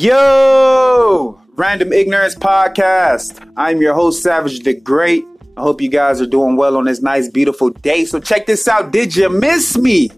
Yo, Random Ignorance Podcast. I'm your host, Savage the Great. I hope you guys are doing well on this nice, beautiful day. So, check this out. Did you miss me?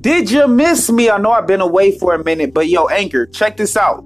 Did you miss me? I know I've been away for a minute, but yo, Anchor, check this out.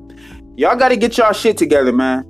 Y'all got to get y'all shit together, man.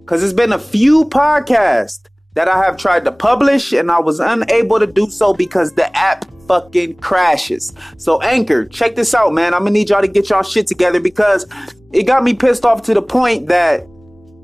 Because it's been a few podcasts that I have tried to publish and I was unable to do so because the app fucking crashes. So Anchor, check this out, man. I'm gonna need y'all to get y'all shit together because it got me pissed off to the point that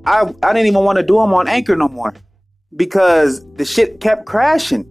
I I didn't even want to do them on Anchor no more because the shit kept crashing.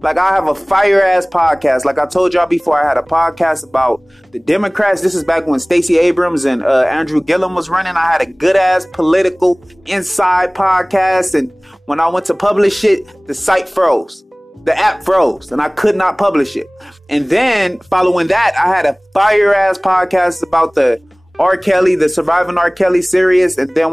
Like I have a fire ass podcast. Like I told y'all before, I had a podcast about the Democrats. This is back when Stacey Abrams and uh, Andrew Gillum was running. I had a good ass political inside podcast, and when I went to publish it, the site froze. The app froze, and I could not publish it. And then following that, I had a fire ass podcast about the R. Kelly, the Surviving R. Kelly series. And then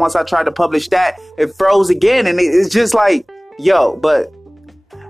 once I tried to publish that, it froze again. And it's just like, yo, but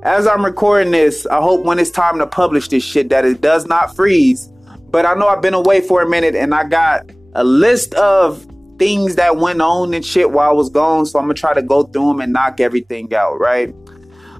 as I'm recording this, I hope when it's time to publish this shit that it does not freeze. But I know I've been away for a minute and I got a list of things that went on and shit while I was gone. So I'm gonna try to go through them and knock everything out, right?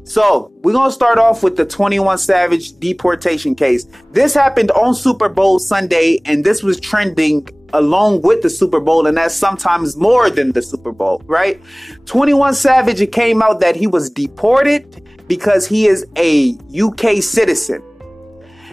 So we're gonna start off with the 21 Savage deportation case. This happened on Super Bowl Sunday, and this was trending along with the Super Bowl, and that's sometimes more than the Super Bowl, right? 21 Savage, it came out that he was deported because he is a UK citizen.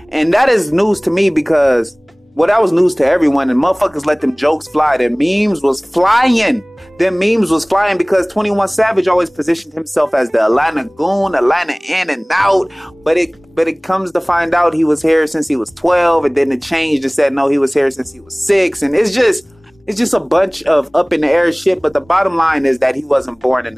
And that is news to me because well, that was news to everyone, and motherfuckers let them jokes fly. Their memes was flying. Their memes was flying because 21 Savage always positioned himself as the Atlanta goon, Atlanta in and out. But it but it comes to find out he was here since he was 12, and then it changed and said no, he was here since he was six. And it's just it's just a bunch of up in the air shit. But the bottom line is that he wasn't born in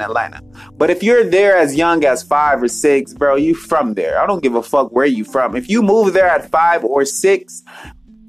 Atlanta. But if you're there as young as five or six, bro, you from there. I don't give a fuck where you from. If you move there at five or six,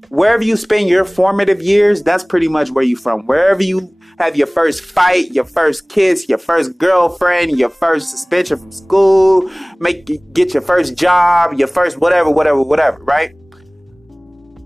wherever you spend your formative years, that's pretty much where you from. Wherever you have your first fight, your first kiss, your first girlfriend, your first suspension from school, make get your first job, your first whatever, whatever, whatever, right?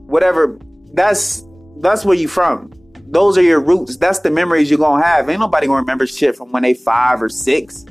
Whatever. That's that's where you from. Those are your roots. That's the memories you're gonna have. Ain't nobody gonna remember shit from when they five or six.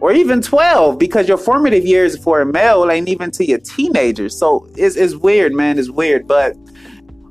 Or even 12, because your formative years for a male ain't even to your teenagers. So it's, it's weird, man. It's weird. But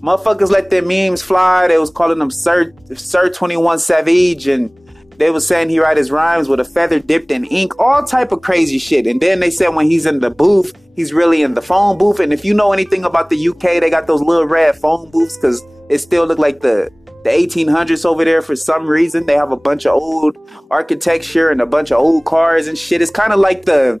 motherfuckers let their memes fly. They was calling him Sir Sir 21 Savage and they was saying he write his rhymes with a feather dipped in ink, all type of crazy shit. And then they said when he's in the booth, he's really in the phone booth. And if you know anything about the UK, they got those little red phone booths because it still look like the the 1800s over there for some reason. They have a bunch of old architecture and a bunch of old cars and shit. It's kind of like the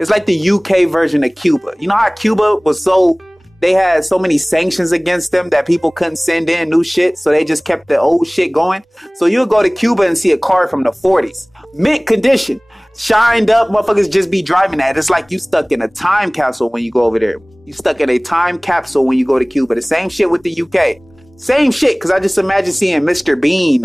it's like the UK version of Cuba. You know how Cuba was so they had so many sanctions against them that people couldn't send in new shit, so they just kept the old shit going. So you'll go to Cuba and see a car from the 40s, mint condition, shined up, motherfuckers just be driving that. It's like you stuck in a time capsule when you go over there. You stuck in a time capsule when you go to Cuba. The same shit with the UK. Same shit, because I just imagine seeing Mr. Bean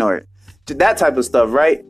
or that type of stuff, right?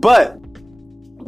But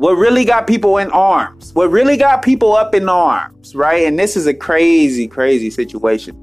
what really got people in arms, what really got people up in arms, right? And this is a crazy, crazy situation.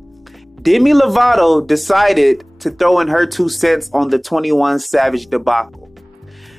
Demi Lovato decided to throw in her two cents on the 21 Savage debacle.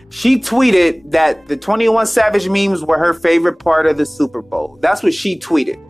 She tweeted that the 21 Savage memes were her favorite part of the Super Bowl. That's what she tweeted.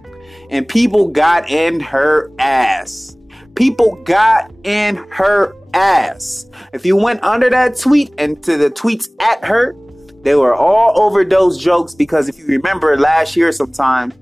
And people got in her ass. People got in her ass. If you went under that tweet and to the tweets at her, they were all overdose jokes because if you remember last year sometime,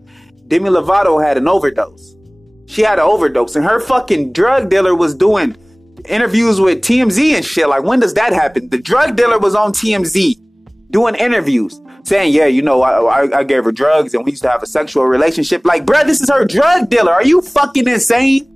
Demi Lovato had an overdose. She had an overdose, and her fucking drug dealer was doing interviews with TMZ and shit. Like, when does that happen? The drug dealer was on TMZ doing interviews saying, Yeah, you know, I, I, I gave her drugs and we used to have a sexual relationship. Like, bruh, this is her drug dealer. Are you fucking insane?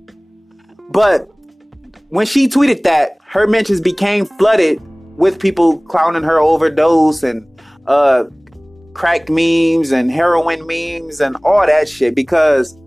But when she tweeted that, her mentions became flooded with people clowning her overdose and uh crack memes and heroin memes and all that shit because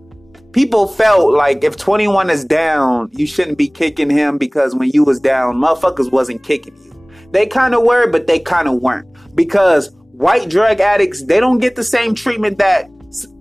people felt like if 21 is down, you shouldn't be kicking him because when you was down, motherfuckers wasn't kicking you. They kind of were, but they kind of weren't because white drug addicts, they don't get the same treatment that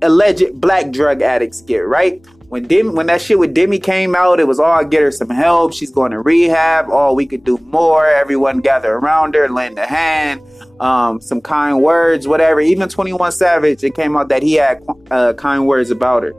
alleged black drug addicts get, right? When Demi, when that shit with Demi came out, it was all oh, get her some help. She's going to rehab. Oh, we could do more. Everyone gather around her, lend a hand, um, some kind words, whatever. Even Twenty One Savage, it came out that he had uh, kind words about her.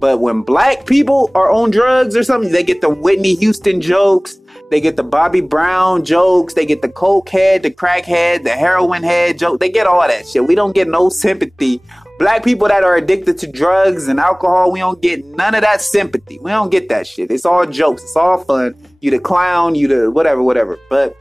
But when black people are on drugs or something, they get the Whitney Houston jokes, they get the Bobby Brown jokes, they get the coke head, the crack head, the heroin head joke. They get all that shit. We don't get no sympathy. Black people that are addicted to drugs and alcohol, we don't get none of that sympathy. We don't get that shit. It's all jokes. It's all fun. You the clown, you the whatever, whatever. But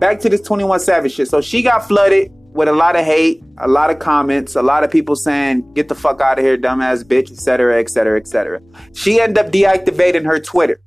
back to this 21 Savage shit. So she got flooded with a lot of hate, a lot of comments, a lot of people saying, get the fuck out of here, dumbass bitch, etc., etc., etc. She ended up deactivating her Twitter.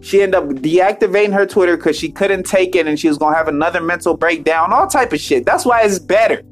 She ended up deactivating her Twitter because she couldn't take it and she was gonna have another mental breakdown, all type of shit. That's why it's better.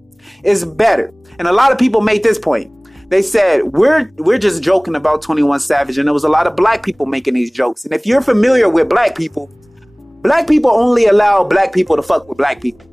It's better. And a lot of people made this point. They said, we're we're just joking about 21 Savage, and there was a lot of black people making these jokes. And if you're familiar with black people, black people only allow black people to fuck with black people.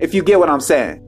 If you get what I'm saying.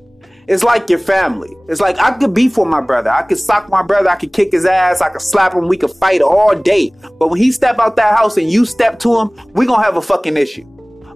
It's like your family. It's like I could beef with my brother. I could sock my brother. I could kick his ass. I could slap him. We could fight all day. But when he step out that house and you step to him, we gonna have a fucking issue.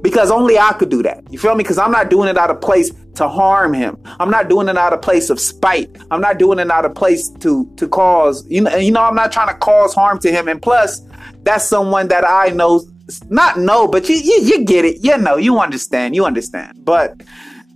Because only I could do that. You feel me? Because I'm not doing it out of place to harm him. I'm not doing it out of place of spite. I'm not doing it out of place to to cause you know. You know, I'm not trying to cause harm to him. And plus, that's someone that I know, not know, but you you, you get it. You know, you understand. You understand. But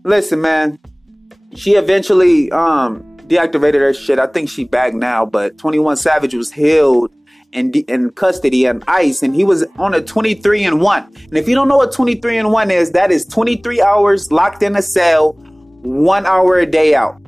listen, man she eventually um deactivated her shit. I think she back now, but 21 Savage was held in, in custody and ICE, and he was on a 23 and 1. And if you don't know what 23 and 1 is, that is 23 hours locked in a cell, one hour a day out.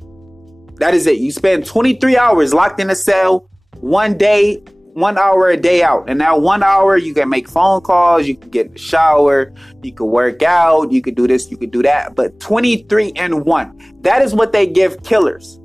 That is it. You spend 23 hours locked in a cell, one day one hour a day out. And now one hour you can make phone calls, you can get in the shower, you can work out, you can do this, you can do that. But 23 and 1. That is what they give killers.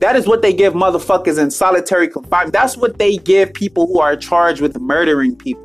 That is what they give motherfuckers in solitary confinement. That's what they give people who are charged with murdering people.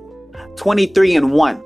23 and 1.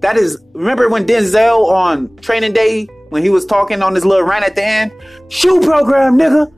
That is, remember when Denzel on training day, when he was talking on his little rant at the end? SHU program, nigga.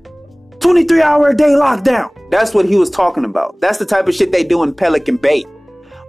23 hour a day lockdown. That's what he was talking about. That's the type of shit they do in Pelican Bay.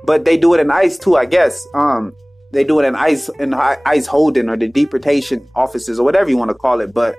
But they do it in ICE too, I guess. Um, they do it in ICE in ICE holding or the deportation offices or whatever you want to call it. But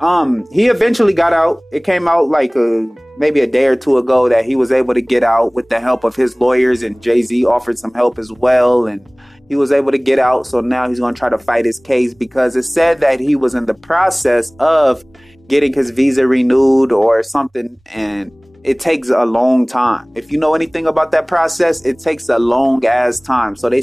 um, he eventually got out. It came out like a, maybe a day or two ago that he was able to get out with the help of his lawyers and Jay Z offered some help as well, and he was able to get out. So now he's going to try to fight his case because it said that he was in the process of getting his visa renewed or something and it takes a long time. If you know anything about that process, it takes a long ass time. So they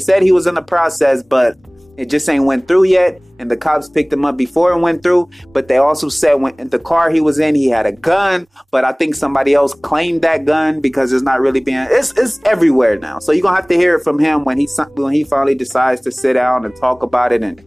said he was in the process, but it just ain't went through yet. And the cops picked him up before it went through. But they also said when the car he was in, he had a gun. But I think somebody else claimed that gun because it's not really being it's it's everywhere now. So you're gonna have to hear it from him when he when he finally decides to sit down and talk about it and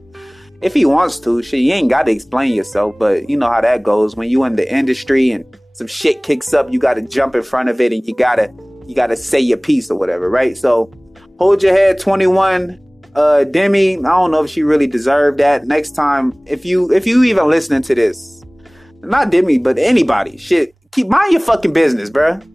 if he wants to, shit, you ain't got to explain yourself, but you know how that goes when you in the industry and some shit kicks up, you got to jump in front of it and you gotta you gotta say your piece or whatever, right? So hold your head, 21. Uh, Demi, I don't know if she really deserved that. Next time, if you if you even listening to this, not Demi, but anybody, shit, keep mind your fucking business, bruh.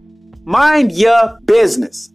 Mind your business.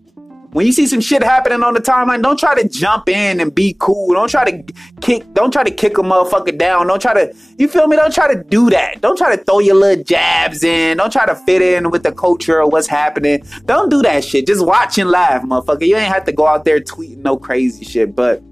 When you see some shit happening on the timeline, don't try to jump in and be cool. Don't try to kick. Don't try to kick a motherfucker down. Don't try to. You feel me? Don't try to do that. Don't try to throw your little jabs in. Don't try to fit in with the culture or what's happening. Don't do that shit. Just watch and laugh, motherfucker. You ain't have to go out there tweeting no crazy shit. But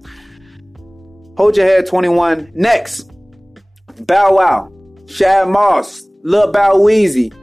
hold your head, twenty one. Next, Bow Wow, Shad Moss, Lil Bow Weezy,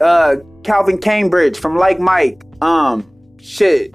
uh, Calvin Cambridge from Like Mike. Um, shit,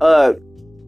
uh,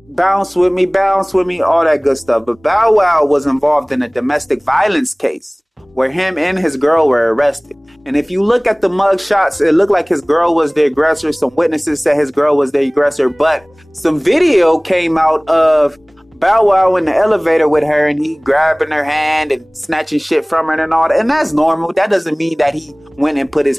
bounce with me, bounce with me, all that good stuff. But Bow Wow was involved in a domestic violence case where him and his girl were arrested. And if you look at the mug shots, it looked like his girl was the aggressor. Some witnesses said his girl was the aggressor, but some video came out of Bow Wow in the elevator with her and he grabbing her hand and snatching shit from her and all that. And that's normal. That doesn't mean that he went and put his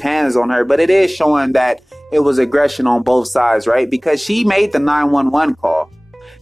hands on her, but it is showing that it was aggression on both sides, right? Because she made the 911 call.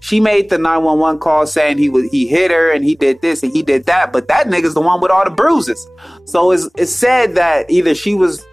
She made the 911 call saying he was he hit her and he did this and he did that, but that nigga's the one with all the bruises. So it's it's said that either she was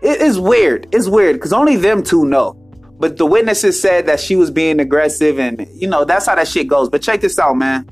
it is weird. It's weird because only them two know. But the witnesses said that she was being aggressive, and you know that's how that shit goes. But check this out, man.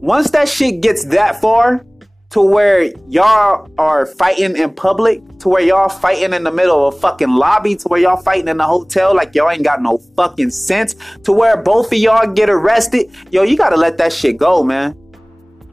Once that shit gets that far, to where y'all are fighting in public, to where y'all fighting in the middle of a fucking lobby, to where y'all fighting in the hotel like y'all ain't got no fucking sense, to where both of y'all get arrested, yo, you gotta let that shit go, man.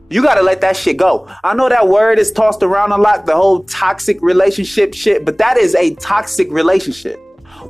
You gotta let that shit go. I know that word is tossed around a lot, the whole toxic relationship shit, but that is a toxic relationship.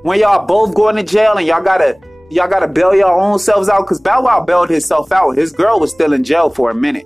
When y'all both going to jail and y'all gotta y'all gotta bail your own selves out, cause Bow Wow bailed himself out. His girl was still in jail for a minute.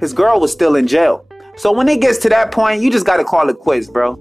His girl was still in jail. So when it gets to that point, you just gotta call it quits, bro.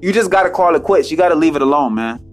You just gotta call it quits. You gotta leave it alone, man.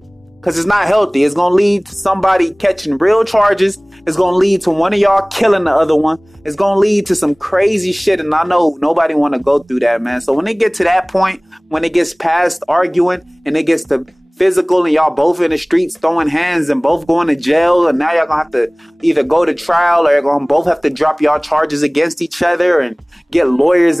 Cause it's not healthy. It's gonna lead to somebody catching real charges. It's gonna lead to one of y'all killing the other one. It's gonna lead to some crazy shit. And I know nobody wanna go through that, man. So when it get to that point, when it gets past arguing and it gets to physical and y'all both in the streets throwing hands and both going to jail and now y'all gonna have to either go to trial or gonna both have to drop y'all charges against each other and get lawyers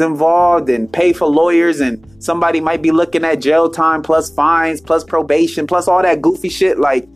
involved and pay for lawyers and somebody might be looking at jail time plus fines plus probation plus all that goofy shit. Like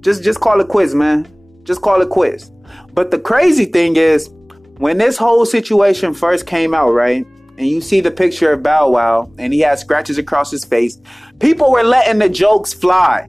just just call it quits man. Just call it quits. But the crazy thing is when this whole situation first came out right and you see the picture of Bow Wow and he has scratches across his face, people were letting the jokes fly.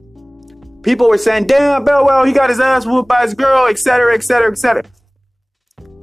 People were saying, damn, Bow Wow, he got his ass whooped by his girl, etc., etc., etc.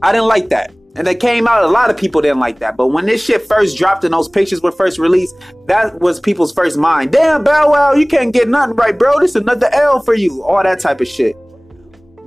I didn't like that. And it came out, a lot of people didn't like that. But when this shit first dropped and those pictures were first released, that was people's first mind. Damn, Bow Wow, you can't get nothing right, bro. This is another L for you. All that type of shit.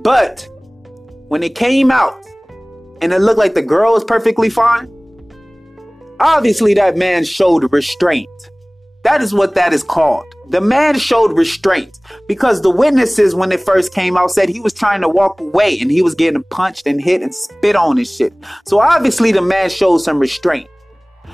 But when it came out and it looked like the girl was perfectly fine, Obviously, that man showed restraint. That is what that is called. The man showed restraint because the witnesses, when it first came out, said he was trying to walk away and he was getting punched and hit and spit on his shit. So obviously, the man showed some restraint.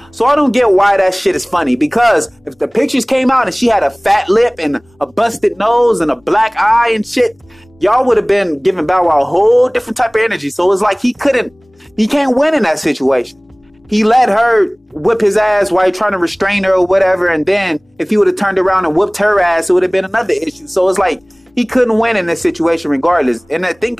So I don't get why that shit is funny because if the pictures came out and she had a fat lip and a busted nose and a black eye and shit, y'all would have been giving Bow Wow a whole different type of energy. So it's like he couldn't, he can't win in that situation he let her whip his ass while trying to restrain her or whatever. And then if he would have turned around and whipped her ass, it would have been another issue. So it's like he couldn't win in this situation regardless. And I think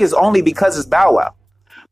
it's only because it's Bow Wow.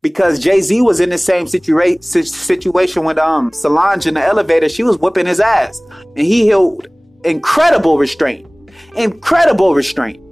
Because Jay Z was in the same situa- situation with um Solange in the elevator. She was whipping his ass, and he held incredible restraint, incredible restraint.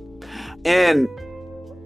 And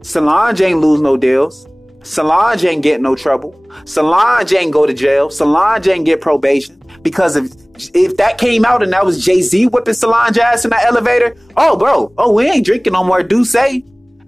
Solange ain't lose no deals. Solange ain't get no trouble. Solange ain't go to jail. Solange ain't get probation because if if that came out and that was Jay Z whipping Solange ass in that elevator, oh bro, oh we ain't drinking no more. Do say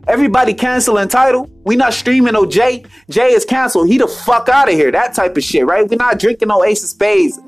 everybody canceling Tidal. We not streaming no Jay. Jay is canceled. He the fuck out of here. That type of shit, right? We not drinking no Ace of Spades.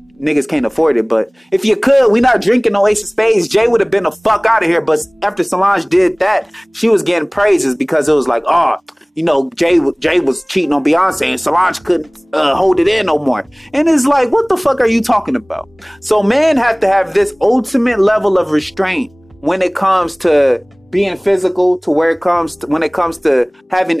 Niggas can't afford it, but if you could, we not drinking no Ace of Spades. Jay would have been the fuck out of here. But after Solange did that, she was getting praises because it was like, oh, you know, Jay Jay was cheating on Beyonce and Solange couldn't uh, hold it in no more. And it's like, what the fuck are you talking about? So men have to have this ultimate level of restraint when it comes to being physical to where it comes to, when it comes to having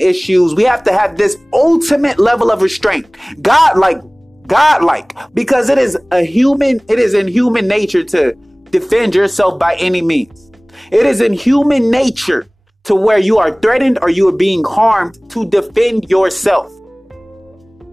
issues. We have to have this ultimate level of restraint. God like God like because it is a human it is in human nature to defend yourself by any means. It is in human nature to where you are threatened or you are being harmed to defend yourself.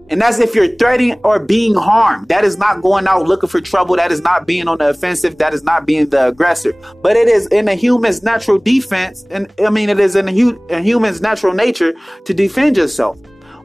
And that's if you're threatening or being harmed. That is not going out looking for trouble. That is not being on the offensive. That is not being the aggressor. But it is in a human's natural defense. And I mean, it is in a, hu- a human's natural nature to defend yourself.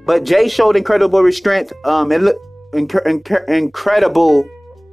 But Jay showed incredible restraint. Um, and inc- inc- incredible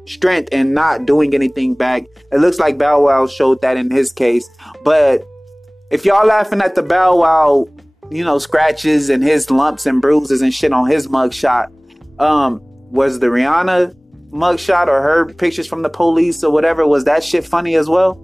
strength in not doing anything back. It looks like Bow Wow showed that in his case. But if y'all laughing at the Bow Wow, you know, scratches and his lumps and bruises and shit on his mugshot, um, was the Rihanna mugshot or her pictures from the police or whatever, was that shit funny as well?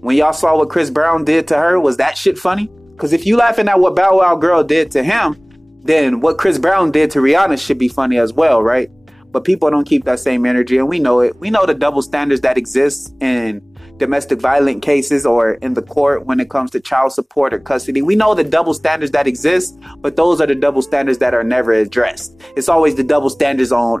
When y'all saw what Chris Brown did to her, was that shit funny? Because if you laughing at what Bow Wow girl did to him, then what Chris Brown did to Rihanna should be funny as well, right? But people don't keep that same energy, and we know it. We know the double standards that exist in domestic violent cases or in the court when it comes to child support or custody. We know the double standards that exist, but those are the double standards that are never addressed. It's always the double standards on,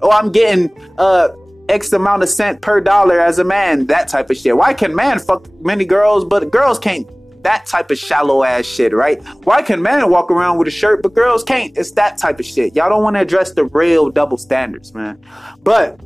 oh, I'm getting uh X amount of cent per dollar as a man, that type of shit. Why can man fuck many girls, but girls can't? That type of shallow ass shit, right? Why can men walk around with a shirt, but girls can't? It's that type of shit. Y'all don't want to address the real double standards, man. But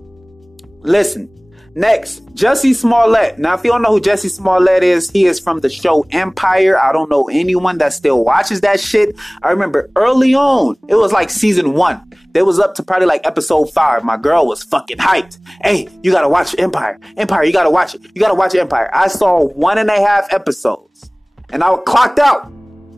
listen, Next, Jussie Smollett. Now, if you don't know who Jussie Smollett is, he is from the show Empire. I don't know anyone that still watches that shit. I remember early on, it was like season one. They was up to probably like episode five. My girl was fucking hyped. Hey, you gotta watch Empire. Empire, you gotta watch it. You gotta watch Empire. I saw one and a half episodes and I clocked out.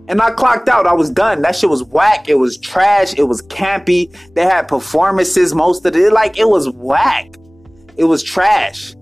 And I clocked out. I was done. That shit was whack. It was trash. It was campy. They had performances, most of it. Like, it was whack. It was trash.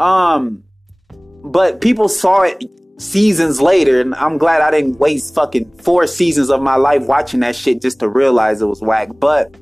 Um, but people saw it seasons later, and I'm glad I didn't waste fucking four seasons of my life watching that shit just to realize it was whack. But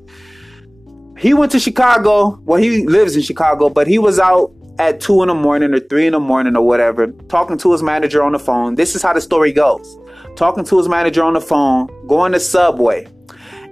he went to Chicago. Well, he lives in Chicago, but he was out at two in the morning or three in the morning or whatever, talking to his manager on the phone. This is how the story goes. Talking to his manager on the phone, going to Subway,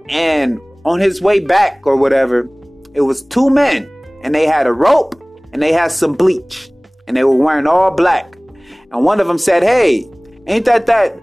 and on his way back or whatever, it was two men and they had a rope and they had some bleach and they were wearing all black. And one of them said, "Hey, ain't that that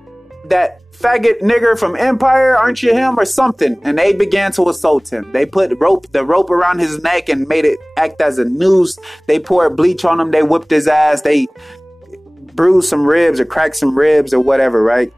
that faggot nigger from Empire? Aren't you him or something?" And they began to assault him. They put rope the rope around his neck and made it act as a noose. They poured bleach on him. They whipped his ass. They bruised some ribs or cracked some ribs or whatever. Right?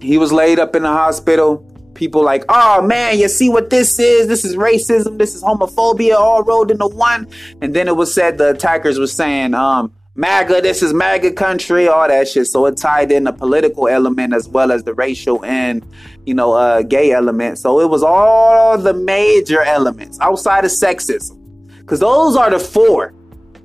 He was laid up in the hospital people like, oh man, you see what this is? This is racism. This is homophobia all rolled into one. And then it was said the attackers were saying, um, MAGA, this is MAGA country, all that shit. So it tied in the political element as well as the racial and, you know, uh, gay element. So it was all the major elements outside of sexism. Because those are the four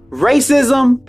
racism,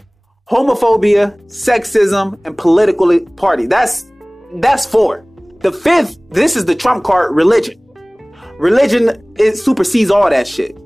homophobia, sexism, and political party. That's that's four. The fifth, this is the trump card religion. Religion it supersedes all that shit.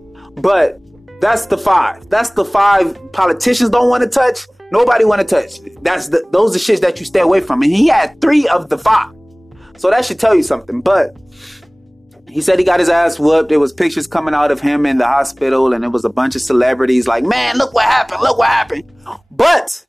But that's the five. That's the five politicians don't want to touch. Nobody want to touch. That's the those are shits that you stay away from. And he had three of the five. So that should tell you something. But he said he got his ass whooped. There was pictures coming out of him in the hospital, and it was a bunch of celebrities like, man, look what happened, look what happened. But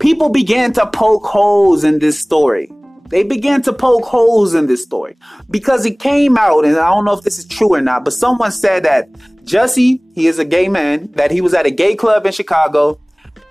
people began to poke holes in this story. They began to poke holes in this story because it came out, and I don't know if this is true or not, but someone said that Jussie, he is a gay man, that he was at a gay club in Chicago.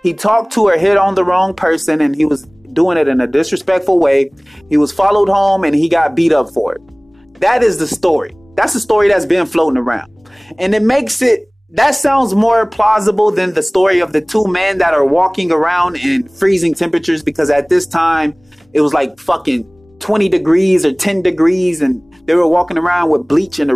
He talked to or hit on the wrong person, and he was doing it in a disrespectful way. He was followed home and he got beat up for it. That is the story. That's the story that's been floating around. And it makes it that sounds more plausible than the story of the two men that are walking around in freezing temperatures because at this time it was like fucking 20 degrees or 10 degrees and they were walking around with bleach and a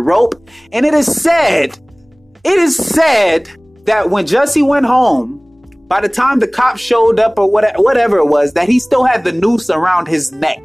rope. And it is said, it is said that when Jussie went home, by the time the cops showed up or whatever it was, that he still had the noose around his neck.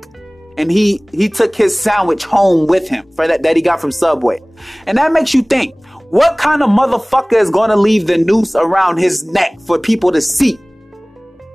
And he he took his sandwich home with him for that, that he got from Subway. And that makes you think, what kind of motherfucker is gonna leave the noose around his neck for people to see?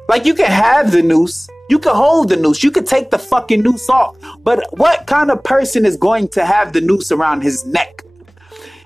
Like you can have the noose, you can hold the noose. You can take the fucking noose off. But what kind of person is going to have the noose around his neck?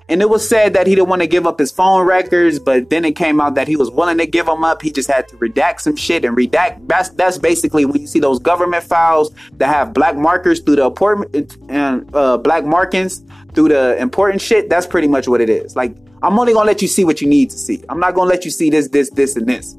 And it was said that he didn't want to give up his phone records, but then it came out that he was willing to give them up. He just had to redact some shit and redact. That's that's basically when you see those government files that have black markers through the important and uh, black markings through the important shit. That's pretty much what it is. Like I'm only gonna let you see what you need to see. I'm not gonna let you see this, this, this, and this.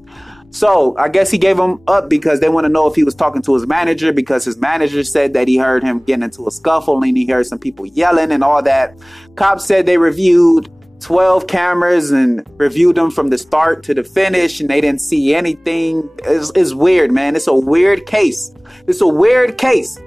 So I guess he gave him up because they want to know if he was talking to his manager because his manager said that he heard him getting into a scuffle and he heard some people yelling and all that. Cops said they reviewed 12 cameras and reviewed them from the start to the finish and they didn't see anything. It's, it's weird, man. It's a weird case. It's a weird case.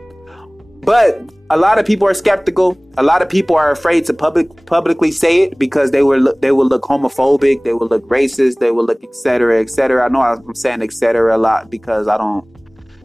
But a lot of people are skeptical. A lot of people are afraid to public publicly say it because they will look, they will look homophobic, they will look racist, they will look etc. etc. I know I'm saying etc. a lot because I don't.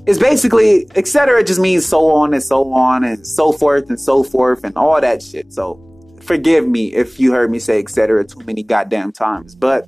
It's basically etc. just means so on and so on and so forth and so forth and all that shit. So forgive me if you heard me say etc. too many goddamn times, but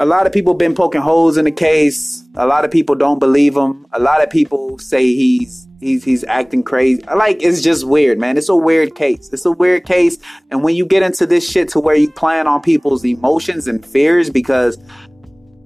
a lot of people been poking holes in the case. A lot of people don't believe him. A lot of people say he's he's he's acting crazy. Like it's just weird, man. It's a weird case. It's a weird case. And when you get into this shit to where you plan on people's emotions and fears, because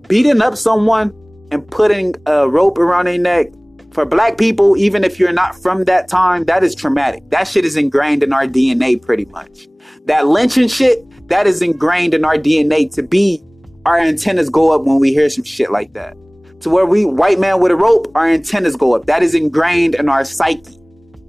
beating up someone and putting a rope around their neck for black people, even if you're not from that time, that is traumatic. That shit is ingrained in our DNA pretty much. That lynching shit, that is ingrained in our DNA to be our antennas go up when we hear some shit like that. To where we white man with a rope, our antennas go up. That is ingrained in our psyche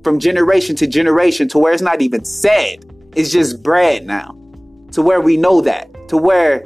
from generation to generation to where it's not even said. It's just bred now. To where we know that. To where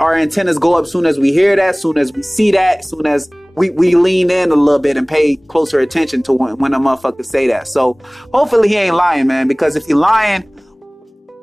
our antennas go up soon as we hear that, soon as we see that, soon as we, we lean in a little bit and pay closer attention to when, when a motherfucker say that. So hopefully he ain't lying, man, because if he lying,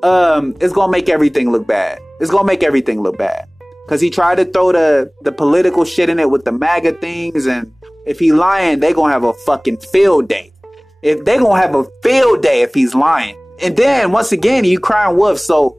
um, it's gonna make everything look bad. It's gonna make everything look bad. Cause he tried to throw the the political shit in it with the MAGA things, and if he lying, they gonna have a fucking field day. If they gonna have a field day if he's lying. And then once again, you crying wolf. So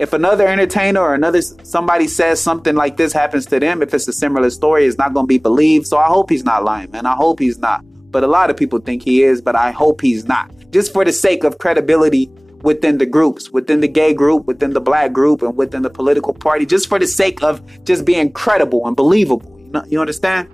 if another entertainer or another somebody says something like this happens to them, if it's a similar story, it's not to be believed. So I hope he's not lying, man. I hope he's not. But a lot of people think he is, but I hope he's not. Just for the sake of credibility within the groups, within the gay group, within the black group, and within the political party, just for the sake of just being credible and believable. You know, you understand?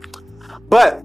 But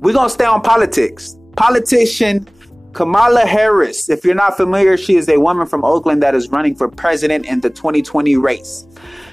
we're gonna stay on politics. Politician Kamala Harris, if you're not familiar, she is a woman from Oakland that is running for president in the 2020 race.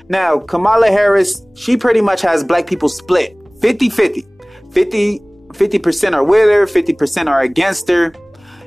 Now, Kamala Harris, she pretty much has black people split 50 50. 50 50% are with her, 50% are against her.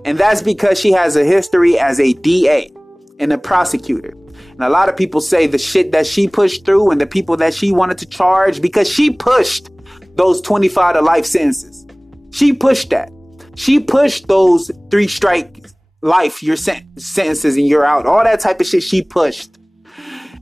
And that's because she has a history as a DA and a prosecutor. And a lot of people say the shit that she pushed through and the people that she wanted to charge because she pushed those 25 to life sentences. She pushed that. She pushed those three strike life, your sen- sentences and you're out. All that type of shit she pushed.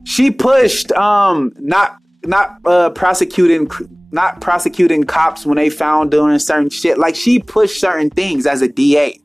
She pushed um not not uh prosecuting not prosecuting cops when they found doing certain shit. Like she pushed certain things as a DA.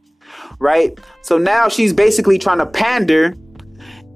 Right? So now she's basically trying to pander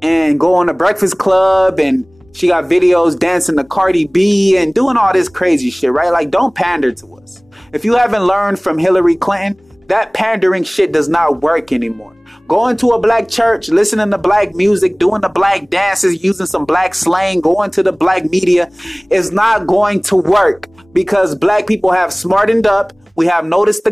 and go on a breakfast club and she got videos dancing to Cardi B and doing all this crazy shit, right? Like, don't pander to us. If you haven't learned from Hillary Clinton, that pandering shit does not work anymore. Going to a black church, listening to black music, doing the black dances, using some black slang, going to the black media is not going to work because black people have smartened up. We have noticed the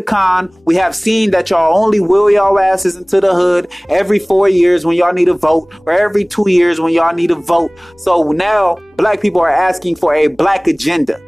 con. We have seen that y'all only will y'all asses into the hood every four years when y'all need a vote, or every two years when y'all need a vote. So now black people are asking for a black agenda.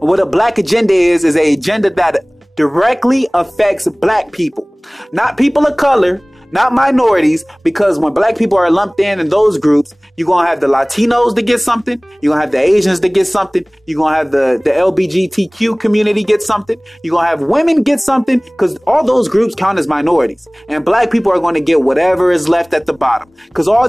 What a black agenda is, is a agenda that directly affects black people, not people of color, not minorities, because when black people are lumped in in those groups, you're gonna have the Latinos to get something, you're gonna have the Asians to get something, you're gonna have the, the LBGTQ community get something, you're gonna have women get something, because all those groups count as minorities. And black people are gonna get whatever is left at the bottom. Because all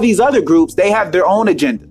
these other groups, they have their own agenda.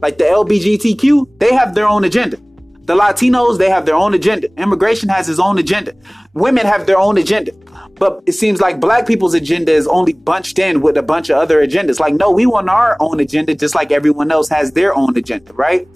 Like the LBGTQ, they have their own agenda. The Latinos, they have their own agenda. Immigration has its own agenda. Women have their own agenda. But it seems like black people's agenda is only bunched in with a bunch of other agendas. Like, no, we want our own agenda just like everyone else has their own agenda, right?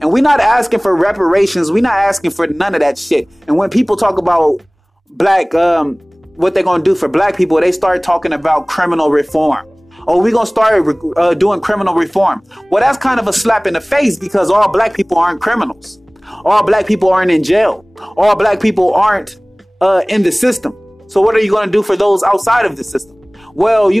And we're not asking for reparations. We're not asking for none of that shit. And when people talk about black, um, what they're gonna do for black people, they start talking about criminal reform. Oh, we're gonna start uh, doing criminal reform. Well, that's kind of a slap in the face because all black people aren't criminals. All black people aren't in jail. All black people aren't uh, in the system. So what are you going to do for those outside of the system? Well, you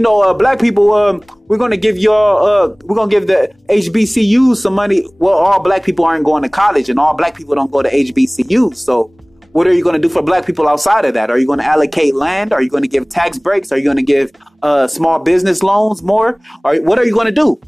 know, uh, black people, um, we're going to give your, uh, we're going to give the HBCUs some money. Well, all black people aren't going to college and all black people don't go to HBCUs. So what are you going to do for black people outside of that? Are you going to allocate land? Are you going to give tax breaks? Are you going to give uh, small business loans more? Or what are you going to do?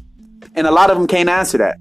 And a lot of them can't answer that.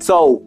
So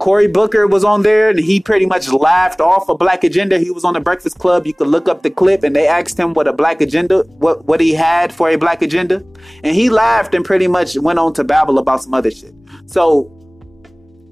Cory Booker was on there and he pretty much laughed off a black agenda. He was on the Breakfast Club. You could look up the clip and they asked him what a black agenda, what, what he had for a black agenda. And he laughed and pretty much went on to babble about some other shit. So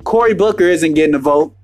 Cory Booker isn't getting a vote.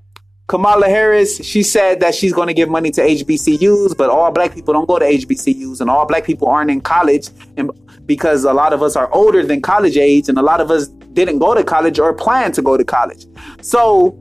Kamala Harris, she said that she's going to give money to HBCUs, but all black people don't go to HBCUs and all black people aren't in college and because a lot of us are older than college age and a lot of us didn't go to college or plan to go to college. So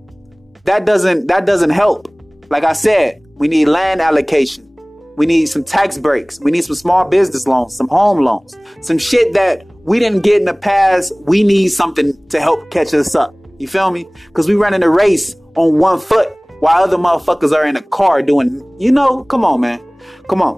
that doesn't that doesn't help. Like I said, we need land allocation. We need some tax breaks. We need some small business loans, some home loans, some shit that we didn't get in the past. We need something to help catch us up. You feel me? Because we running a race on one foot while other motherfuckers are in a car doing, you know, come on, man. Come on.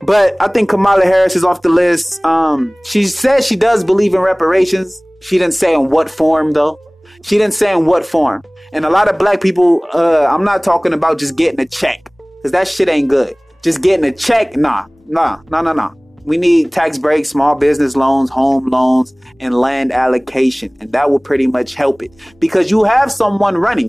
But I think Kamala Harris is off the list. Um, she says she does believe in reparations. She didn't say in what form, though. She didn't say in what form. And a lot of black people, uh, I'm not talking about just getting a check, because that shit ain't good. Just getting a check, nah, nah, nah, nah, nah. We need tax breaks, small business loans, home loans, and land allocation. And that will pretty much help it. Because you have someone running.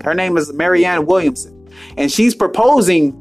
Her name is Marianne Williamson. And she's proposing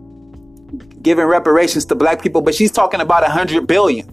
giving reparations to black people, but she's talking about a hundred billion.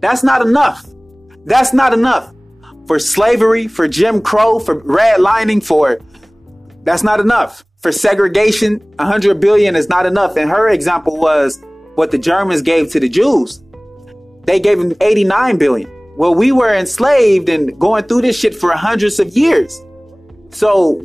That's not enough. That's not enough. For slavery, for Jim Crow, for redlining, for that's not enough. For segregation, hundred billion is not enough. And her example was what the Germans gave to the Jews. They gave them 89 billion. Well, we were enslaved and going through this shit for hundreds of years. So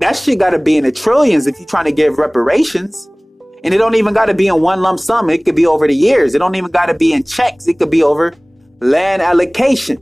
that shit got to be in the trillions if you're trying to give reparations. And it don't even got to be in one lump sum. It could be over the years. It don't even got to be in checks. It could be over land allocation,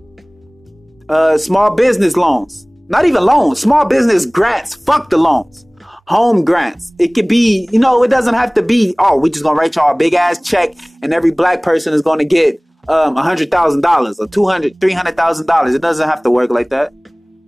uh, small business loans, not even loans, small business grants. Fuck the loans, home grants. It could be, you know, it doesn't have to be. Oh, we just gonna write y'all a big ass check, and every black person is gonna get um, a hundred thousand dollars or two hundred, three hundred thousand dollars. It doesn't have to work like that.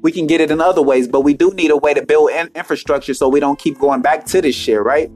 We can get it in other ways, but we do need a way to build in- infrastructure so we don't keep going back to this shit, right?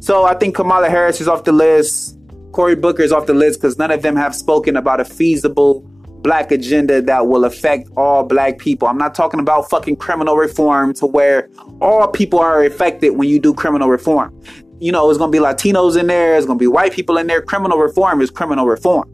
So I think Kamala Harris is off the list. Cory Booker is off the list because none of them have spoken about a feasible black agenda that will affect all black people. I'm not talking about fucking criminal reform to where all people are affected when you do criminal reform. You know, it's going to be Latinos in there, it's going to be white people in there. Criminal reform is criminal reform.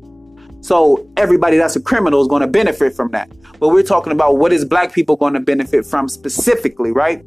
So everybody that's a criminal is going to benefit from that. But we're talking about what is black people going to benefit from specifically, right?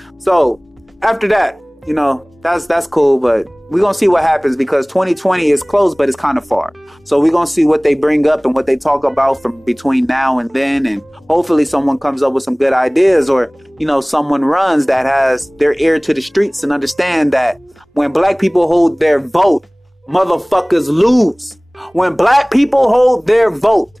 So after that, you know, that's that's cool, but we're gonna see what happens because 2020 is close, but it's kind of far. So we're gonna see what they bring up and what they talk about from between now and then, and hopefully someone comes up with some good ideas, or you know, someone runs that has their ear to the streets and understand that when black people hold their vote, motherfuckers lose. When black people hold their vote,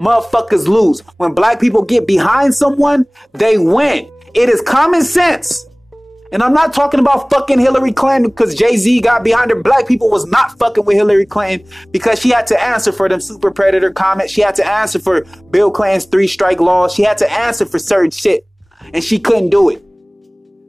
motherfuckers lose. When black people get behind someone, they win. It is common sense. And I'm not talking about fucking Hillary Clinton because Jay Z got behind her. Black people was not fucking with Hillary Clinton because she had to answer for them super predator comments. She had to answer for Bill Clinton's three strike laws. She had to answer for certain shit. And she couldn't do it.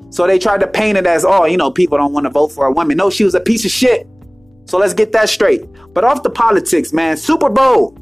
So they tried to paint it as, oh, you know, people don't want to vote for a woman. No, she was a piece of shit. So let's get that straight. But off the politics, man, Super Bowl.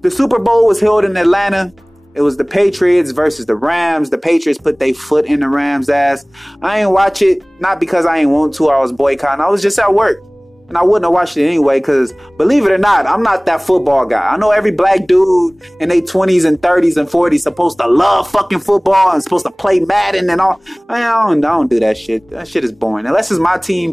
The Super Bowl was held in Atlanta. It was the Patriots versus the Rams. The Patriots put their foot in the Rams' ass. I ain't watch it, not because I ain't want to, I was boycotting. I was just at work. And I wouldn't have watched it anyway, because believe it or not, I'm not that football guy. I know every black dude in their 20s and 30s and 40s supposed to love fucking football and supposed to play Madden and all. I don't, I don't do that shit. That shit is boring. Unless it's my team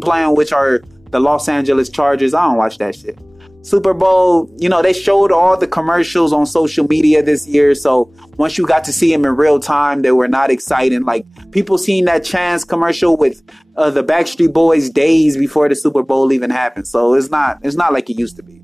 playing, which are the Los Angeles Chargers, I don't watch that shit. Super Bowl, you know, they showed all the commercials on social media this year. So once you got to see them in real time, they were not exciting. Like people seeing that chance commercial with uh, the Backstreet Boys days before the Super Bowl even happened. So it's not it's not like it used to be.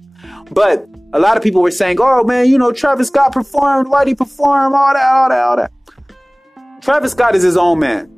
But a lot of people were saying, "Oh man, you know, Travis Scott performed. Why'd he perform? All that, all that, all that." Travis Scott is his own man,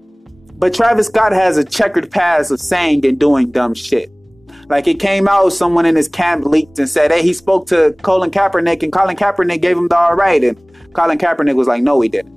but Travis Scott has a checkered past of saying and doing dumb shit. Like it came out, someone in his camp leaked and said, "Hey, he spoke to Colin Kaepernick, and Colin Kaepernick gave him the all right." And Colin Kaepernick was like, "No, he didn't."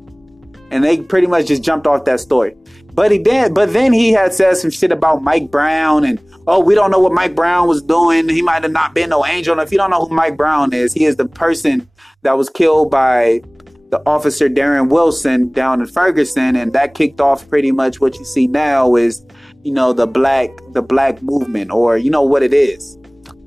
And they pretty much just jumped off that story. But he did. But then he had said some shit about Mike Brown, and oh, we don't know what Mike Brown was doing. He might have not been no angel. And if you don't know who Mike Brown is, he is the person that was killed by the officer Darren Wilson down in Ferguson, and that kicked off pretty much what you see now is you know the black the black movement or you know what it is.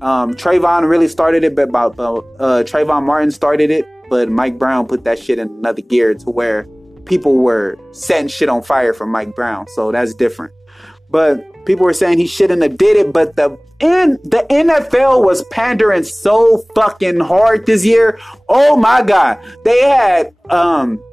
Um, Trayvon really started it, but about uh, uh, Trayvon Martin started it, but Mike Brown put that shit in another gear to where people were setting shit on fire for Mike Brown. So that's different. But people were saying he shouldn't have did it, but the in the NFL was pandering so fucking hard this year. Oh my god. They had um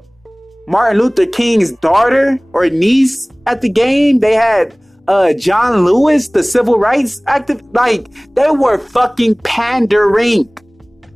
Martin Luther King's daughter or niece at the game. They had uh, John Lewis, the civil rights active, like they were fucking pandering.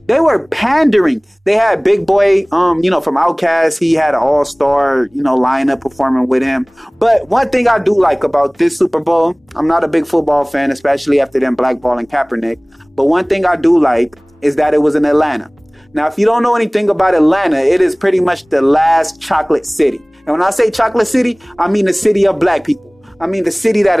They were pandering. They had Big Boi, um, you know, from Outkast. He had an all star, you know, lineup performing with him. But one thing I do like about this Super Bowl, I'm not a big football fan, especially after them blackballing Kaepernick. But one thing I do like is that it was in Atlanta. Now, if you don't know anything about Atlanta, it is pretty much the last chocolate city. And when I say chocolate city, I mean the city of black people. I mean the city that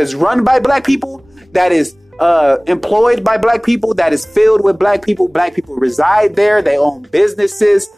is run by black people, that is uh, employed by black people, that is filled with black people. Black people reside there, they own businesses.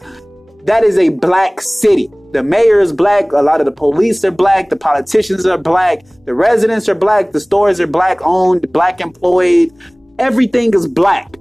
That is a black city. The mayor is black, a lot of the police are black, the politicians are black, the residents are black, the stores are black owned, black employed. Everything is black.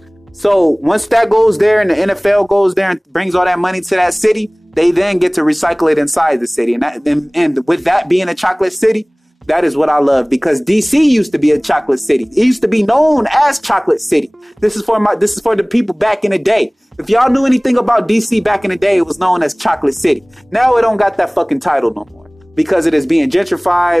So once that goes there and the NFL goes there and brings all that money to that city, they then get to recycle it inside the city. And, that, and, and with that being a chocolate city, that is what I love because DC used to be a chocolate city. It used to be known as Chocolate City. This is for my this is for the people back in the day. If y'all knew anything about DC back in the day, it was known as Chocolate City. Now it don't got that fucking title no more. Because it is being gentrified,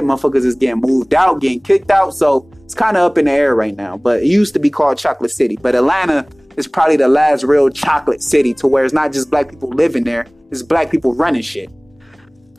motherfuckers is getting moved out, getting kicked out. So it's kind of up in the air right now. But it used to be called Chocolate City. But Atlanta is probably the last real chocolate city to where it's not just black people living there, it's black people running shit.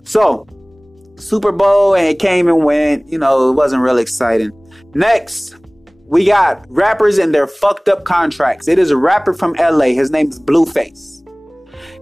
So, Super Bowl and it came and went, you know, it wasn't really exciting. Next, we got rappers and their fucked up contracts. It is a rapper from LA. His name is Blueface.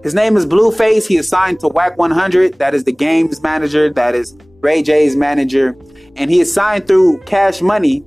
His name is Blueface. He is signed to Wack 100. That is the Game's manager. That is Ray J's manager. And he is signed through Cash Money.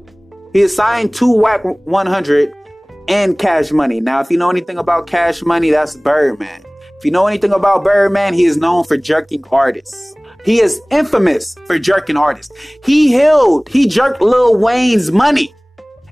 He is signed to Wack 100 and Cash Money. Now, if you know anything about Cash Money, that's Birdman. If you know anything about Birdman, he is known for jerking artists. He is infamous for jerking artists. He held, he jerked Lil Wayne's money.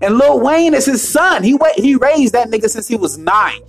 And Lil Wayne is his son. He he raised that nigga since he was nine.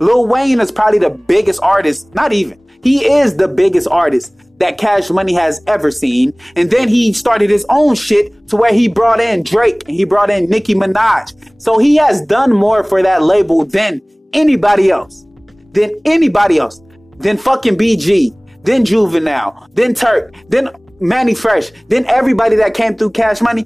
Lil Wayne is probably the biggest artist, not even. He is the biggest artist that Cash Money has ever seen. And then he started his own shit to where he brought in Drake and he brought in Nicki Minaj. So he has done more for that label than anybody else. Than anybody else. Than fucking BG. Then Juvenile. Then Turk. Then Manny Fresh. Then everybody that came through Cash Money.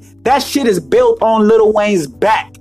That shit is built on Lil Wayne's back.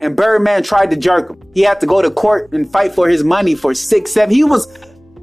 And Birdman tried to jerk him. He had to go to court and fight for his money for six, seven. He was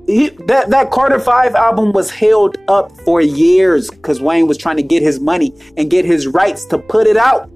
he, that that Carter Five album was held up for years because Wayne was trying to get his money and get his rights to put it out.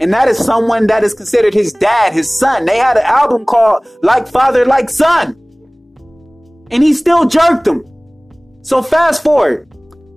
And that is someone that is considered his dad, his son. They had an album called Like Father, Like Son. And he still jerked them. So fast forward,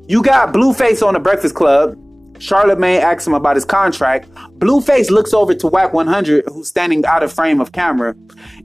you got Blueface on the Breakfast Club. Charlemagne asks him about his contract. Blueface looks over to Wack 100, who's standing out of frame of camera,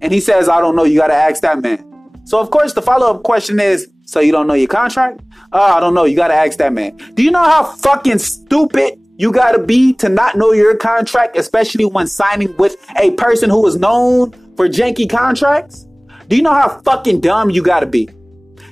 and he says, I don't know, you gotta ask that man. So of course the follow-up question is, so you don't know your contract? Oh, I don't know. You gotta ask that man. Do you know how fucking stupid you gotta be to not know your contract, especially when signing with a person who is known for janky contracts? Do you know how fucking dumb you gotta be?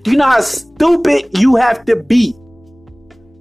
Do you know how stupid you have to be?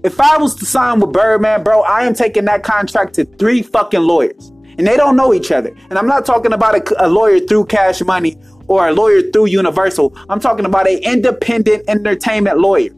If I was to sign with Birdman, bro, I am taking that contract to three fucking lawyers. And they don't know each other. And I'm not talking about a, a lawyer through cash money or a lawyer through Universal. I'm talking about an independent entertainment lawyer.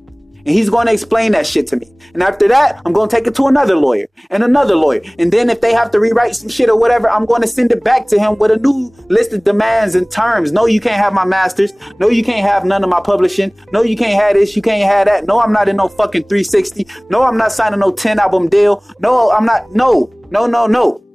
And he's going to explain that shit to me. And after that, I'm going to take it to another lawyer and another lawyer. And then if they have to rewrite some shit or whatever, I'm going to send it back to him with a new list of demands and terms. No, you can't have my masters. No, you can't have none of my publishing. No, you can't have this. You can't have that. No, I'm not in no fucking 360. No, I'm not signing no 10 album deal. No, I'm not. No, no, no, no.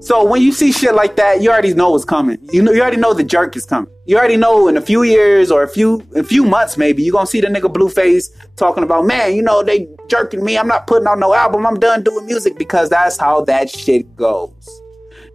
So when you see shit like that, you already know what's coming. You know, you already know the jerk is coming. You already know in a few years or a few a few months maybe you're gonna see the nigga Blueface talking about, man, you know they jerking me. I'm not putting out no album. I'm done doing music because that's how that shit goes.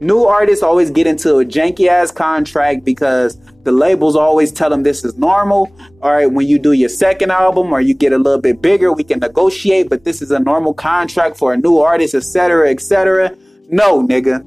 New artists always get into a janky ass contract because the labels always tell them this is normal. All right, when you do your second album or you get a little bit bigger, we can negotiate, but this is a normal contract for a new artist, etc., etc. No, nigga.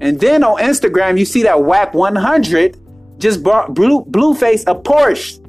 And then on Instagram, you see that Wack 100 just brought Blue, Blueface a Porsche.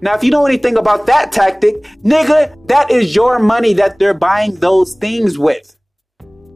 Now, if you know anything about that tactic, nigga, that is your money that they're buying those things with.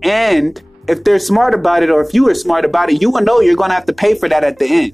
And if they're smart about it, or if you are smart about it, you will know you're gonna have to pay for that at the end.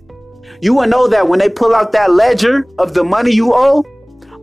You will know that when they pull out that ledger of the money you owe,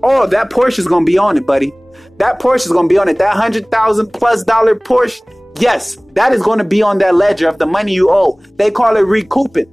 oh, that Porsche is gonna be on it, buddy. That Porsche is gonna be on it. That hundred thousand plus dollar Porsche, yes, that is gonna be on that ledger of the money you owe. They call it recouping.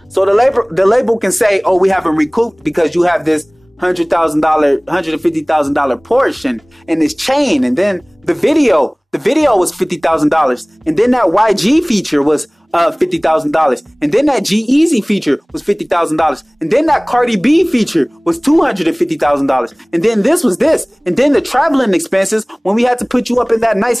So the label the label can say, "Oh, we haven't recouped because you have this hundred thousand dollar, hundred and fifty thousand dollar Porsche and this chain." And then the video, the video was fifty thousand dollars, and then that YG feature was uh, fifty thousand dollars, and then that G-Eazy feature was fifty thousand dollars, and then that Cardi B feature was two hundred and fifty thousand dollars, and then this was this, and then the traveling expenses when we had to put you up in that nice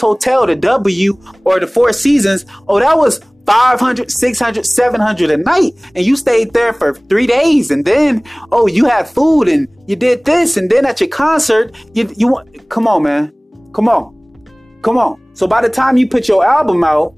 hotel, the W or the Four Seasons. Oh, that was 500, 600, 700 a night. And you stayed there for three days. And then, oh, you had food and you did this. And then at your concert, you, you come on, man. Come on. Come on. So by the time you put your album out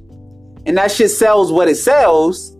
and that shit sells what it sells,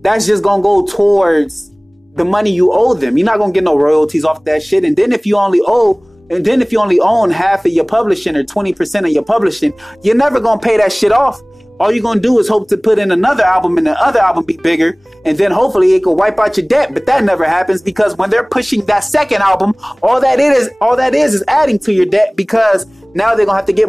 that's just gonna go towards the money you owe them. You're not gonna get no royalties off that shit. And then if you only owe and then if you only own half of your publishing or 20% of your publishing, you're never gonna pay that shit off all you're gonna do is hope to put in another album and the other album be bigger, and then hopefully it could wipe out your debt. But that never happens because when they're pushing that second album, all that is all that is is adding to your debt because now they're gonna have to get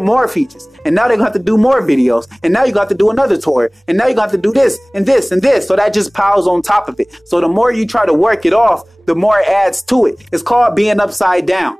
more features, and now they're gonna have to do more videos, and now you got to do another tour, and now you got to do this and this and this. So that just piles on top of it. So the more you try to work it off, the more it adds to it. It's called being upside down.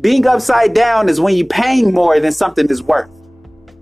Being upside down is when you're paying more than something is worth.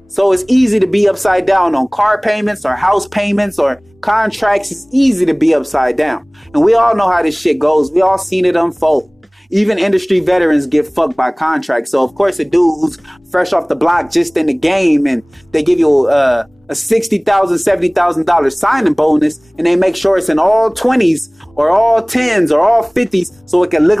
So it's easy to be upside down on car payments or house payments or contracts. It's easy to be upside down. And we all know how this shit goes. We all seen it unfold. Even industry veterans get fucked by contracts. So of course, a dude who's fresh off the block, just in the game, and they give you uh, a sixty thousand, seventy thousand dollars signing bonus, and they make sure it's in all twenties or all tens or all fifties, so it can look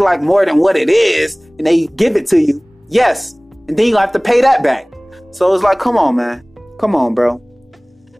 like more than what it is, and they give it to you. Yes, and then you have to pay that back. So it's like, come on, man. Come on, bro.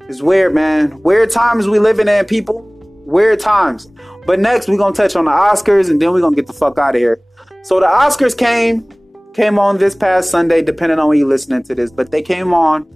It's weird, man. Weird times we living in, people. Weird times. But next, we're gonna touch on the Oscars, and then we're gonna get the fuck out of here. So the Oscars came, came on this past Sunday, depending on when you're listening to this. But they came on,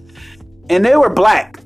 and they were black.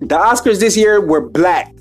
The Oscars this year were black.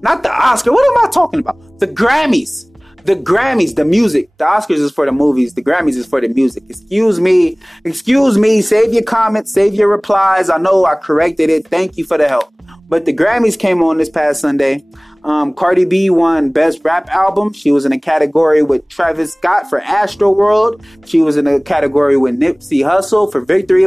Not the Oscar. What am I talking about? The Grammys the Grammys, the music. The Oscars is for the movies. The Grammys is for the music. Excuse me. Excuse me. Save your comments. Save your replies. I know I corrected it. Thank you for the help. But the Grammys came on this past Sunday. Um, Cardi B won Best Rap Album. She was in a category with Travis Scott for Astroworld. She was in a category with Nipsey Hussle for Victory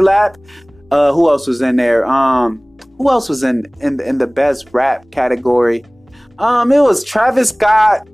Lap. Uh, who else was in there? Um, who else was in, in in the Best Rap category? Um, it was Travis Scott,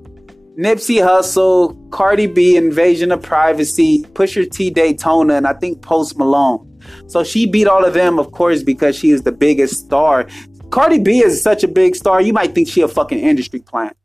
Nipsey Hussle, Cardi B, Invasion of Privacy, Pusha T, Daytona, and I think Post Malone. So she beat all of them, of course, because she is the biggest star. Cardi B is such a big star, you might think she a fucking industry plant.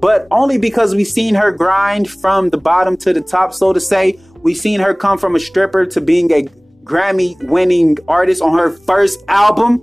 But only because we've seen her grind from the bottom to the top, so to say. We've seen her come from a stripper to being a Grammy winning artist on her first album.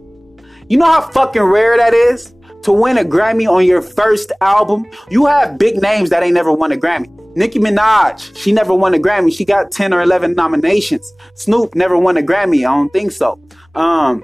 You know how fucking rare that is? to win a Grammy on your first album. You have big names that ain't never won a Grammy. Nicki Minaj, she never won a Grammy. She got 10 or 11 nominations. Snoop never won a Grammy. I don't think so. Um,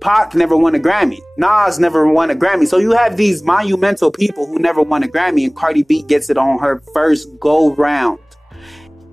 Pac never won a Grammy. Nas never won a Grammy. So you have these monumental people who never won a Grammy, and Cardi B gets it on her first go round.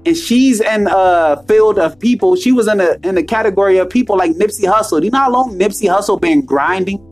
And she's in a field of people. She was in a in a category of people like Nipsey Hussle. Do you know how long Nipsey Hussle been grinding?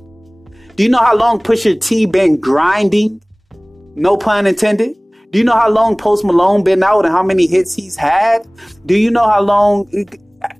Do you know how long Pusha T been grinding? No pun intended. Do you know how long Post Malone been out and how many hits he's had? Do you know how long eh,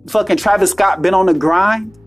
fucking Travis Scott been on the grind?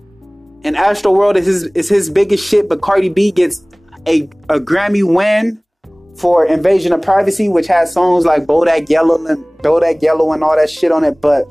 And Astroworld is his is his biggest shit, but Cardi B gets a, a Grammy win for Invasion of Privacy, which has songs like Bodak Yellow and Bodak Yellow and all that shit on it. But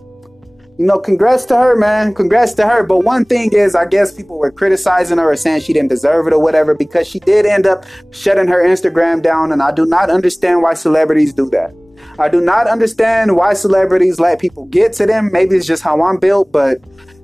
you know, congrats to her, man. Congrats to her. But one thing is, I guess people were criticizing her or saying she didn't deserve it or whatever because she did end up shutting her Instagram down. And I do not understand why celebrities do that. I do not understand why celebrities let people get to them. Maybe it's just how I'm built, but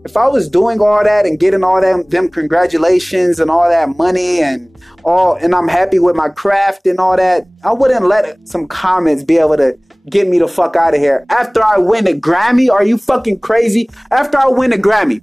if I was doing all that and getting all them them congratulations and all that money and all and I'm happy with my craft and all that, I wouldn't let some comments be able to get me the fuck out of here. After I win a Grammy, are you fucking crazy? After I win a Grammy,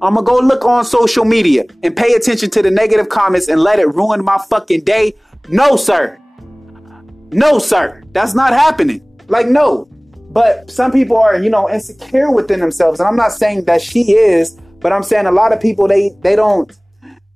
I'm gonna go look on social media and pay attention to the negative comments and let it ruin my fucking day. No, sir. No, sir. That's not happening. Like, no. But some people are, you know, insecure within themselves, and I'm not saying that she is, but I'm saying a lot of people they they don't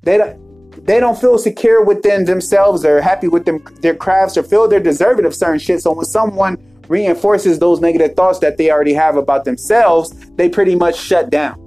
they don't they don't feel secure within themselves or happy with them their crafts or feel they're deserving of certain shit. So when someone reinforces those negative thoughts that they already have about themselves, they pretty much shut down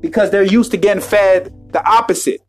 because they're used to getting fed the opposite.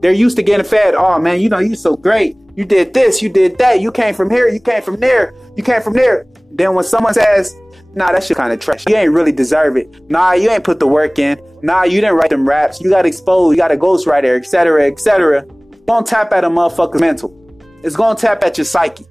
They're used to getting fed, oh man, you know, you're so great. You did this, you did that, you came from here, you came from there, you came from there. Then when someone says, nah, that shit kind of trash. You ain't really deserve it. Nah, you ain't put the work in. Nah, you didn't write them raps. You got exposed. You got a ghostwriter, etc., etc. Gonna tap at a motherfucker's mental. It's gonna tap at your psyche.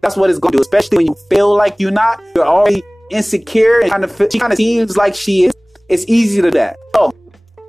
That's what it's gonna do. Especially when you feel like you're not. You're already insecure and kind of she kind of seems like she is. It's easy to that. Oh,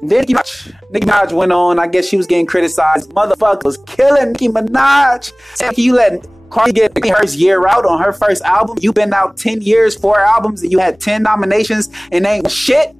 Nicki Minaj, Nicki Minaj went on. I guess she was getting criticized. Motherfucker was killing Nicki Minaj. Saying you let Cardi get her year out on her first album. You've been out 10 years, four albums, and you had 10 nominations and ain't shit.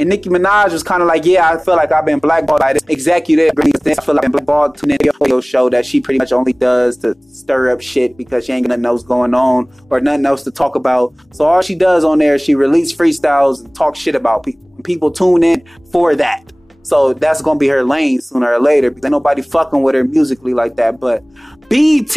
And Nicki Minaj was kind of like, yeah, I feel like I've been blackballed by this executive. I feel like I've been blackballed to the radio show that she pretty much only does to stir up shit because she ain't got nothing else going on or nothing else to talk about. So all she does on there, she release freestyles and talk shit about people. And people tune in for that. So that's gonna be her lane sooner or later because ain't nobody fucking with her musically like that. But BET,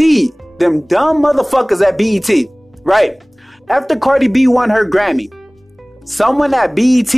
them dumb motherfuckers at BET, right? After Cardi B won her Grammy, someone at BET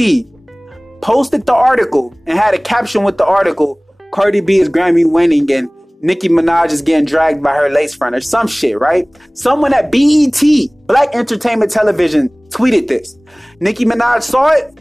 posted the article and had a caption with the article Cardi B is Grammy winning and Nicki Minaj is getting dragged by her lace front or some shit, right? Someone at BET, Black Entertainment Television, tweeted this. Nicki Minaj saw it.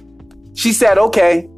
She said, okay,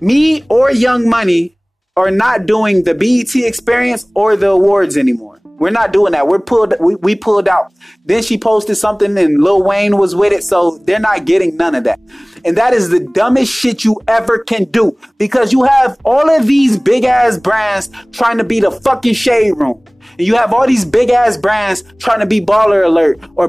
me or Young Money are not doing the BET experience or the awards anymore. We're not doing that. We're pulled. We, we pulled out. Then she posted something, and Lil Wayne was with it, so they're not getting none of that. And that is the dumbest shit you ever can do because you have all of these big ass brands trying to be the fucking shade room. And you have all these big ass brands trying to be baller alert or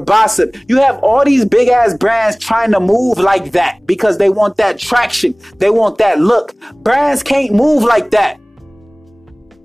gossip. You have all these big ass brands trying to move like that because they want that traction. They want that look. Brands can't move like that.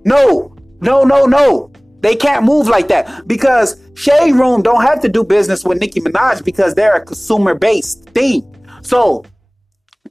No, no, no, no. They can't move like that because Shade Room don't have to do business with Nicki Minaj because they're a consumer based thing. So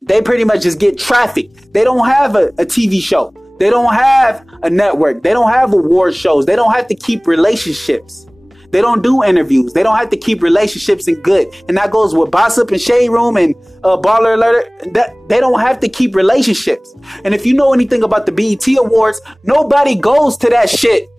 they pretty much just get traffic. They don't have a, a TV show. They don't have a network. They don't have award shows. They don't have to keep relationships. They don't do interviews. They don't have to keep relationships in good. And that goes with Gossip and Shade Room and uh, Baller Alert. That, they don't have to keep relationships. And if you know anything about the BET Awards, nobody goes to that shit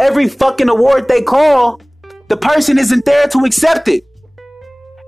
every fucking award they call, the person isn't there to accept it.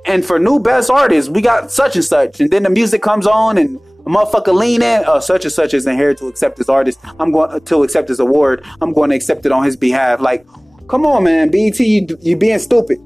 And for new best artists, we got such and such. And then the music comes on and a motherfucker lean in, oh, such and such isn't here to accept this artist. I'm going uh, to accept this award. I'm going to accept it on his behalf. Like, come on, man. BET, you, you being stupid.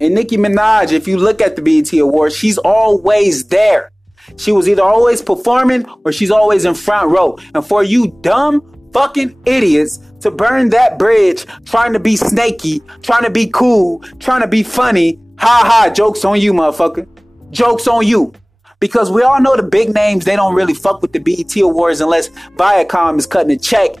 And Nicki Minaj, if you look at the BET Awards, she's always there. She was either always performing or she's always in front row. And for you dumb fucking idiots to burn that bridge trying to be snaky, trying to be cool, trying to be funny. Ha ha, jokes on you, motherfucker. Jokes on you. Because we all know the big names, they don't really fuck with the BET Awards unless Viacom is cutting a check,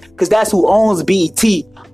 because that's who owns BET.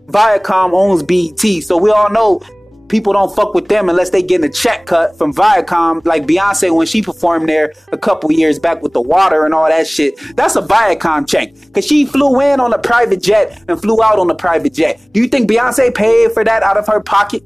Viacom owns BET. So we all know people don't fuck with them unless they getting a check cut from Viacom, like Beyonce when she performed there a couple years back with the water and all that shit. That's a Viacom check because she flew in on a private jet and flew out on a private jet. Do you think Beyonce paid for that out of her pocket?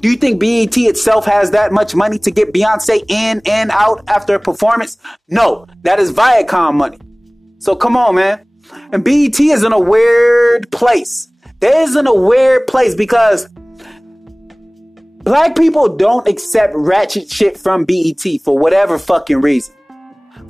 Do you think BET itself has that much money to get Beyonce in and out after a performance? No, that is Viacom money. So come on, man. And BET is in a weird place. There's in a weird place because Black people don't accept ratchet shit from BET for whatever fucking reason.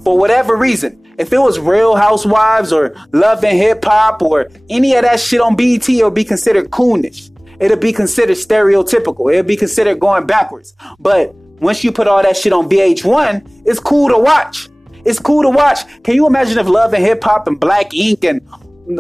For whatever reason. If it was Real Housewives or Love and Hip Hop or any of that shit on BET, it would be considered coonish. It'll be considered stereotypical. It'll be considered going backwards. But once you put all that shit on VH1, it's cool to watch. It's cool to watch. Can you imagine if Love and Hip Hop and Black Ink and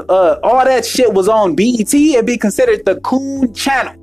uh, all that shit was on BET? It'd be considered the coon channel.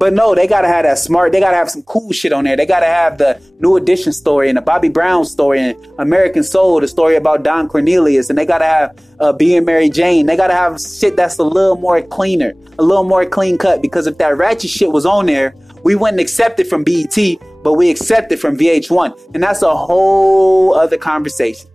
But no, they gotta have that smart. They gotta have some cool shit on there. They gotta have the New Edition story and the Bobby Brown story and American Soul, the story about Don Cornelius, and they gotta have uh, being Mary Jane. They gotta have shit that's a little more cleaner, a little more clean cut. Because if that ratchet shit was on there, we wouldn't accept it from BET. but we accept it from VH1. And that's a whole other conversation.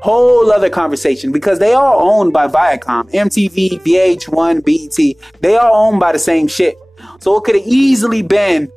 Whole other conversation because they are owned by Viacom, MTV, VH1, BET. They are owned by the same shit. So it could have easily been,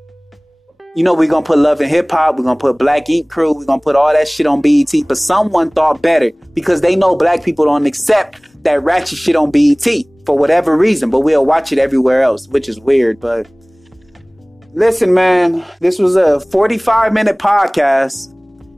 you know, we're gonna put Love and Hip Hop, we're gonna put Black Ink Crew, we're gonna put all that shit on BET. But someone thought better because they know black people don't accept that ratchet shit on BET for whatever reason, but we'll watch it everywhere else, which is weird. But listen, man, this was a 45 minute podcast.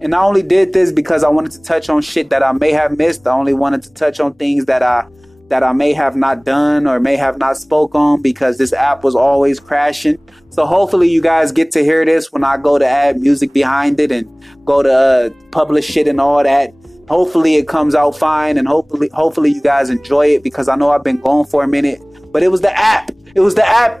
And I only did this because I wanted to touch on shit that I may have missed. I only wanted to touch on things that I that I may have not done or may have not spoke on because this app was always crashing. So hopefully you guys get to hear this when I go to add music behind it and go to uh, publish it and all that. Hopefully it comes out fine and hopefully hopefully you guys enjoy it because I know I've been going for a minute, but it was the app. It was the app,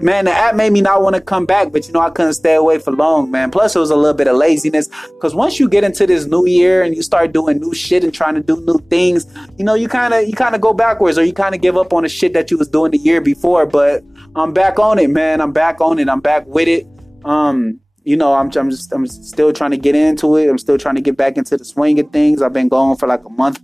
man. The app made me not want to come back, but you know I couldn't stay away for long, man. Plus it was a little bit of laziness because once you get into this new year and you start doing new shit and trying to do new things, you know you kind of you kind of go backwards or you kind of give up on the shit that you was doing the year before. But I'm back on it, man. I'm back on it. I'm back with it. Um, you know, I'm I'm just I'm still trying to get into it. I'm still trying to get back into the swing of things. I've been going for like a month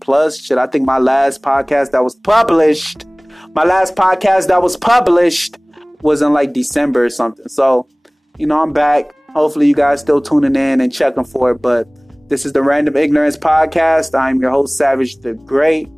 plus. Shit, I think my last podcast that was published, my last podcast that was published was in like December or something. So, you know, I'm back. Hopefully you guys still tuning in and checking for it. But this is the Random Ignorance Podcast. I'm your host, Savage the Great.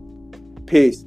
Peace.